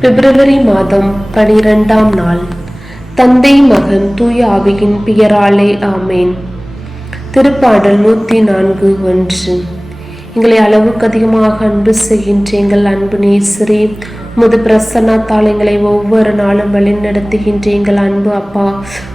பிப்ரவரி மாதம் பனிரெண்டாம் நாள். தந்தை மகன் தூய ஆவியின் பெயராலே ஆமேன். திருப்பாடல் நூற்றி நான்கு ஒன்று. எங்களை அளவுக்கு அதிகமாக அன்பு செய்கின்ற எங்கள் அன்பு நேசரே உமது பிரசன்னத்தால் எங்களை ஒவ்வொரு நாளும் வழிநடத்துகின்ற எங்கள் அன்பு அப்பா.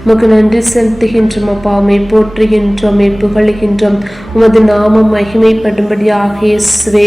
உமக்கு நன்றி செலுத்துகின்றோம் அப்பா. உமை போற்றுகின்றோம் உமை புகழுகின்றோம். உமது நாமம் மகிமைப்படும்படியாக இயேசுவே.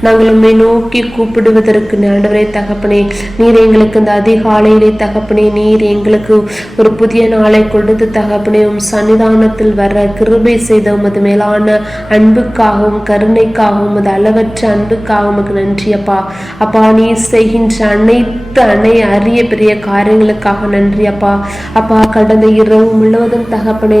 நாங்கள் உண்மை நோக்கி கூப்பிடுவதற்கு ஆண்டவரே தகப்பனே நீர் எங்களுக்கு இந்த அதிகாலையிலே தகப்பனே நீர் எங்களுக்கு ஒரு புதிய நாளை கொடுத்து தகப்பனே உம் சன்னிதானத்தில் வர கிருபை செய்த உமது மேலான அன்புக்காகவும் கருணைக்காகவும் உமது அளவற்ற அன்புக்காகவும் உமக்கு நன்றி அப்பா. அப்பா நீர் செய்கின்ற அனைத்து அணை அரிய பெரிய காரியங்களுக்காக நன்றி அப்பா. அப்பா கடந்த இரவு முழுவதும் தகப்பனே.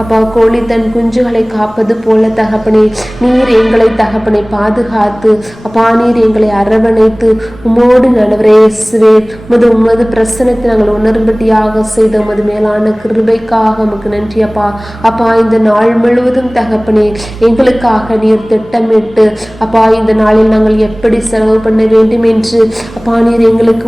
அப்பா கோழி தன் குஞ்சுகளை காப்பது போல தகப்பனே. நீர் எங்களை தகப்பனை பாதுகாத்து அப்பா நீர் எங்களை அரவணைத்து உமோடு நடுவரே இயேசுவே. உமது உமது பிரசனத்தை நாங்கள் உணர்ம்படியாக செய்த உமது மேலான கிருபைக்காக உமக்கு நன்றி அப்பா. அப்பா இந்த நாள் முழுவதும் தகப்பனே எங்களுக்காக நீர் திட்டமிட்டு அப்பா இந்த நாளில் நாங்கள் எப்படி செலவு பண்ண வேண்டும் என்று அப்பா நீர் எங்களுக்கு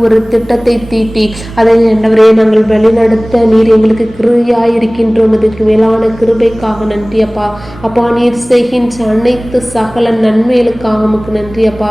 ஒரு திட்டத்தை தீட்டி அதை என்னவரே நாங்கள் வழிநடத்த நீர் எங்களுக்கு கிருயாய் இருக்கின்றோம் இதுக்கு மேலான கிருபைக்காக நன்றி அப்பா. அப்பா நீர் செய்கின்ற அனைத்து சகல நன்மைகளுக்காக உமக்கு நன்றி அப்பா.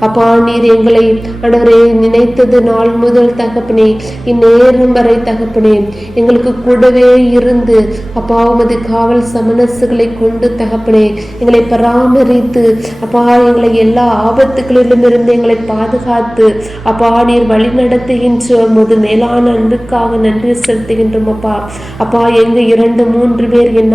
அப்பா நீர் எங்களை ஆண்டவரே நினைத்தது நாள் முதல் தகப்பனே இந்நேரம் வரை தகப்பனே எங்களுக்கு கூடவே இருந்து அப்பா உமது காவல் சமனசுகளை கொண்டு தகப்பனே எங்களை பராமரித்து அப்பா எங்களை எல்லா ஆபத்துகளிலும் இருந்து எங்களை பாதுகாத்து அப்பா நீர் வழி நடத்துகின்ற உமது மேலான அன்புக்காக நன்றி செலுத்துகின்றோம் அப்பா. அப்பா எங்க இரண்டு மூன்று பேர் என்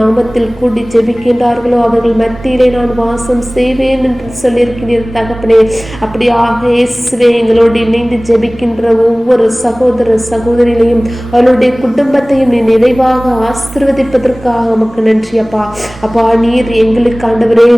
நாமத்தில் கூடி ஜெபிக்கின்றார்களோ அவர்கள் மத்தியிலே நான் வாசம் செய்வேன் என்று சொல்லியிருக்கிறீர் தகப்பனே. அப்படியாக இயேசுவே எங்களோடு இணைந்து ஜெபிக்கின்ற ஒவ்வொரு சகோதர சகோதரிகளையும் அவளுடைய குடும்பத்தையும் நீ நிறைவாக ஆசிர்வதிப்பதற்காக நமக்கு நன்றி அப்பா. அப்பா நீர் எங்களுக்கு ஆண்டவரே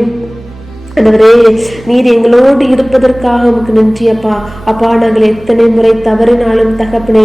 ஆண்டவரே நீர் எங்களோடு இருப்பதற்காக உமக்கு நன்றி அப்பா. அப்பா நாங்கள் எத்தனை முறை தவறினாலும் தகப்பனே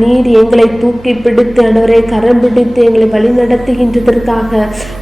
நீர் எங்களை தூக்கி பிடித்து ஆண்டவரே கரம் பிடித்து எங்களை வழி நடத்துகின்றதற்காக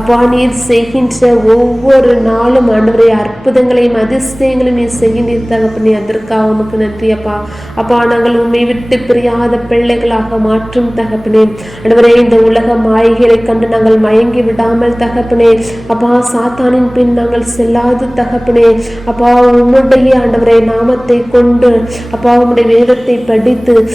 அப்பா நீர் செய்கின்ற ஒவ்வொரு நாளும் ஆண்டவரே அற்புதங்களையும் அதிசயங்களையும் நீர் செய்கின்ற தகப்பனே அதற்காக உமக்கு நன்றி அப்பா. அப்பா நாங்கள் உண்மை விட்டு பிரியாத பிள்ளைகளாக மாற்றும் தகப்பனே ஆண்டவரே இந்த உலக மாய்களை கண்டு நாங்கள் மயங்கி விடாமல் தகப்பனே அப்பா சாத்தானின் பின் நாங்கள் செல்லாது தகப்பனே அப்பா உம்முடைய ஆண்டவரே நாமத்தை கொண்டு அப்பா உம்முடைய வேதத்தை படித்து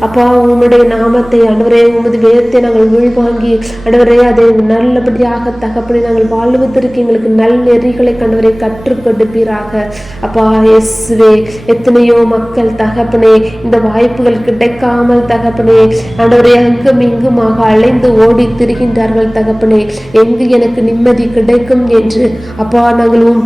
அப்பா உம்முடைய நாமத்தை ஆண்டவரே உமது வேதத்தை நாங்கள் உள்வாங்கி ஆண்டவரே அதை நல்லபடியாக தகப்பனே நாங்கள் வாழ்வதற்கு எங்களுக்கு நல் நெறிகளை கண்டவரை கற்றுக் கொடுப்பீராக. அப்பா எஸ்வே எத்தனையோ மக்கள் தகப்பனே இந்த வாய்ப்புகள் கிடைக்காமல் தகப்பனே ஆண்டவரே அங்கும் இங்குமாக அலைந்து ஓடி திரிகின்றார்கள் தகப்பனே எங்கு எனக்கு நிம்மதி கிடைக்கும் என்று அப்பா நாங்கள் உன்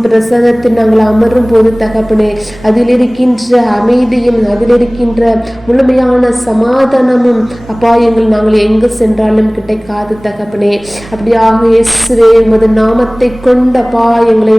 பிரசனத்தில் நாங்கள் அமரும் போது தகப்பனே அதில் இருக்கின்ற அமைதியும் அதில் இருக்கின்ற முழுமையான சமாதானமும் அப்பா எங்கள் நாங்கள் எங்கு சென்றாலும் கிடைக்காது தகப்பனே. அப்படியாக இயேசுவே உமது நாமத்தை கொண்ட அப்பா எங்களை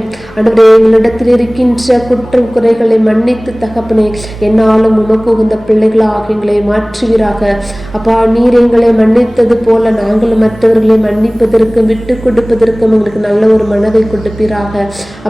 எங்களிடத்தில் இருக்கின்ற குற்றம் குறைகளை மன்னித்து தகப்பனே என்னாலும் உமக்கு உகந்த பிள்ளைகளாக எங்களை மாற்றுவீராக. அப்பா நீர் எங்களை மன்னித்தது போல நாங்களும் மற்றவர்களை மன்னிப்பதற்கு விட்டு கொடுப்பதற்கும் எங்களுக்கு நல்ல ஒரு மனதை கொடுப்பீராக.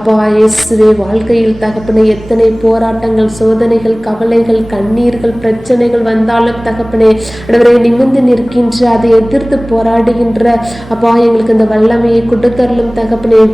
அப்பா இயேசுவே வாழ்க்கையில் தகப்பனே எத்தனை போராட்டங்கள் சோதனைகள் கவலைகள் கண்ணீர்கள் பிரச்சனைகள் வந்தாலும் தகப்பனே ஆண்டவரே நிமிர்ந்து நிற்கின்ற அதை எதிர்த்து போராடுகின்ற அப்பா எங்களுக்கு இந்த வல்லமையை கொடுத்தரலும் தகப்பனே.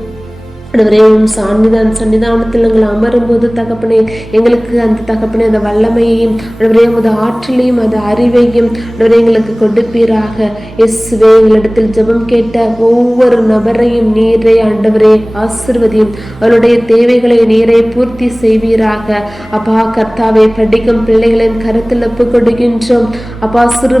ஆண்டவரே உம் சன்னிதான் சன்னிதானத்தில் நாங்கள் அமரும்போது தகப்பனே எங்களுக்கு அந்த தகப்பனே அந்த வல்லமையையும் ஆண்டவரே உமது ஆற்றலையும் அது அறிவையும் ஆண்டவரே எங்களுக்கு கொடுப்பீராக. எஸ்வே எங்களிடத்தில் ஜெபம் கேட்ட ஒவ்வொரு நபரையும் நீரே ஆண்டவரே ஆசிர்வதியும். அவருடைய தேவைகளை நீரை பூர்த்தி செய்வீராக. அப்பா கர்த்தாவை படிக்கும் பிள்ளைகளின் கருத்தில் ஒப்பு கொடுக்கின்றோம். அப்பா சிறு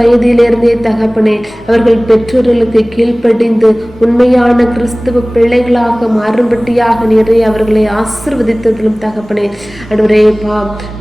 வயதிலிருந்தே தகப்பனே அவர்கள் பெற்றோர்களுக்கு கீழ்ப்படிந்து உண்மையான கிறிஸ்துவ பிள்ளைகளாக மாறும் மாறும்படியாக நீரே அவர்களை ஆசிர்வதித்ததிலும் தகப்பனே. அடவரே பா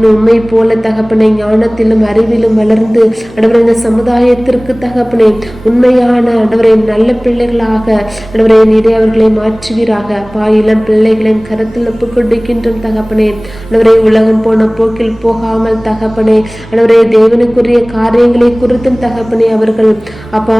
உண்மை போல தகப்பனை ஞானத்திலும் அறிவிலும் வளர்ந்து அடவரே இந்த சமுதாயத்திற்கு தகப்பனே உண்மையான அடவரை நல்ல பிள்ளைகளாக அடவரை நீரே அவர்களை மாற்றுவீராக. அப்பா இளம் பிள்ளைகளின் கருத்தில் ஒப்புக்கொண்டிருக்கின்ற தகப்பனே. அடவரை உலகம் போன போக்கில் போகாமல் தகப்பனே அடவரே தேவனுக்குரிய காரியங்களை குறித்தும் தகப்பனே அவர்கள் அப்பா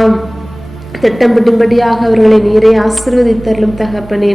திட்டமிடும்படியாக அவர்களை நீரை ஆசிர்வதித்தருளும் தகப்பனே.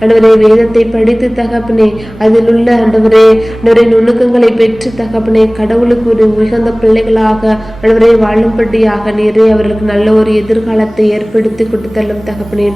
ஆண்டவரே வேதத்தை படித்து தகப்பனே அதில் உள்ள ஆண்டவரே ஆண்டவரே நுணுக்கங்களை பெற்று தகப்பனே கடவுளுக்கு ஒரு மிகுந்த பிள்ளைகளாக ஆண்டவரே வாழும்படியாக நீரே அவர்களுக்கு நல்ல ஒரு எதிர்காலத்தை ஏற்படுத்தி கொடுத்தள்ளும் தகப்பனே.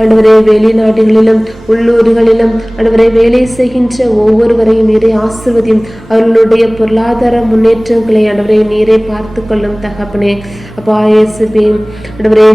ஆண்டவரே வெளிநாடுகளிலும் உள்ளூர்களிலும் ஆண்டவரே வேலை செய்கின்ற ஒவ்வொருவரையும் நீரை ஆசிர்வதியும் அவர்களுடைய பொருளாதார முன்னேற்றங்களை ஆண்டவரே நீரை பார்த்து கொள்ளும் தகப்பனே. அப்பா இயேசுவே ஆண்டவரே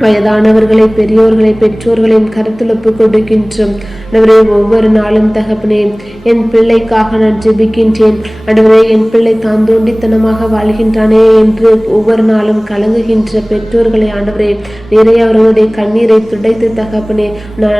வயதானவர்களை பெரியோர்களை பெற்றோர்களையும் கருத்தில் கொடுக்கின்றோம் அன்றுவரே ஒவ்வொரு நாளும் தகப்பனே என் பிள்ளைக்காக நான் ஜெபிக்கின்றேன். அன்றுவரே என் பிள்ளை தான் தோண்டித்தனமாக வாழ்கின்றானே என்று ஒவ்வொரு நாளும் கலங்குகின்ற பெற்றோர்களை ஆண்டவரே நிறைய அவர்களுடைய கண்ணீரை துடைத்து தகப்பனே ந-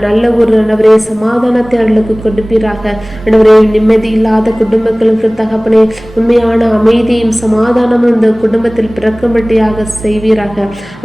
நல்ல ஒரு ஆண்டவரே சமாதானத்தை அவர்களுக்கு கொடுப்பீராக. ஆண்டவரே நிம்மதி இல்லாத குடும்பங்களுக்கு தகப்பனே உண்மையான அமைதியும் சமாதானமும் இந்த குடும்பத்தில் பிறக்கும்படியாக செய்வீராக.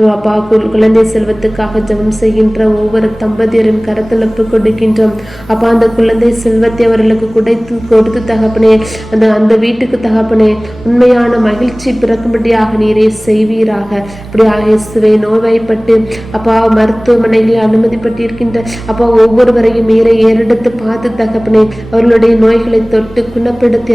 அப்பா குழந்தை செல்வத்துக்காக ஜெபம் செய்கின்ற ஒவ்வொரு தம்பதியரும் கரத்தளப்பு கொடுக்கின்றோம். அப்பா அந்த குழந்தை செல்வத்தை அவர்களுக்கு குடைத்து கொடுத்து தகப்பனே அந்த அந்த வீட்டுக்கு தகப்பனே உண்மையான மகிழ்ச்சி பிறக்கும்படியாக நீரே செய்வீராக. இப்படியாக இயேசுவே நோய்வாய்ப்பட்டு அப்பா மருத்துவமனைகளில் அனுமதிப்பட்டிருக்கின்ற அப்பா ஒவ்வொருவரையும் நீரை ஏறெடுத்து பார்த்து தகப்பனே அவர்களுடைய நோய்களை தொட்டு குணப்படுத்தி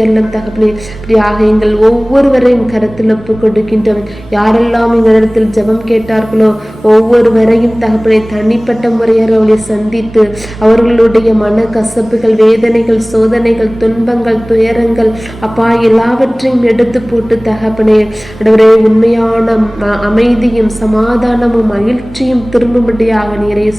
அருளும் தகப்பனே. அப்படியாக எங்கள் ஒவ்வொருவரையும் கருத்தில் ஒப்பு கொடுக்கின்றோம். யாரெல்லாம் இந்த ஜபம் ஜெபம் கேட்டார்களோ ஒவ்வொருவரையும் தகப்பனை தனிப்பட்ட முறையாக அவளை சந்தித்து அவர்களுடைய மன கசப்புகள் வேதனைகள் சோதனைகள் துன்பங்கள் துயரங்கள் அப்பா எல்லாவற்றையும் எடுத்து போட்டு தகப்பனே ஆண்டவரே உண்மையான அமைதியும் சமாதானமும் மகிழ்ச்சியும் திரும்பும்படியாக நீரை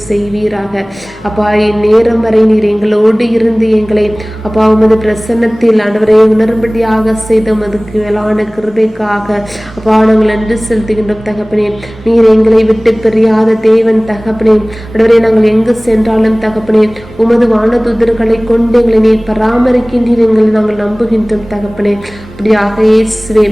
செய்வீராக. அப்பா இந்நேரம் வரை நீர் எங்களோடு இருந்து எங்களை அப்பா உமது பிரசன்னத்தில் ஆண்டவரை உணரும்படியாக செய்த உமதுக்கு மேலான கிருபைக்காக அப்பா நாங்கள் நன்றி செலுத்துகின்றோம் தகப்பனே. நீர் எங்களை விட்டு பிரியாத தேவன் தகப்பனே அடவரே நாங்கள் எங்கு சென்றாலும் தகப்பனே உமது வானதுதர்களை கொண்டு எங்களை நீர் பராமரிக்கின்றீர் எங்களை நாங்கள் நம்புகின்றோம் தகப்பனே. அப்படியாக இயேசுவே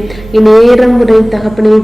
இந்நேரம் முறை தகப்பனே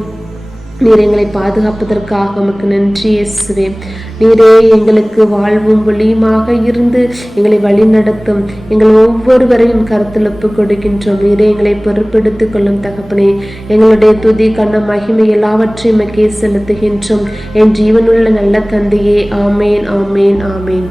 நீர் எங்களை பாதுகாப்பதற்காக உமக்கு நன்றி இயேசுவே. நீரே எங்களுக்கு வாழ்வும் ஒளியுமாக இருந்து எங்களை வழிநடத்தும். எங்கள் ஒவ்வொருவரையும் கருத்தில் ஒப்புக் கொடுக்கின்றோம். நீரே எங்களை பொறுப்பெடுத்துக் கொள்ளும் தகப்பனே. எங்களுடைய துதி கண்ண மகிமை எல்லாவற்றையும் மக்கே செலுத்துகின்றோம். என் ஜீவனுள்ள நல்ல தந்தையே ஆமேன் ஆமேன் ஆமேன்.